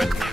Yeah!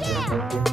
Yeah!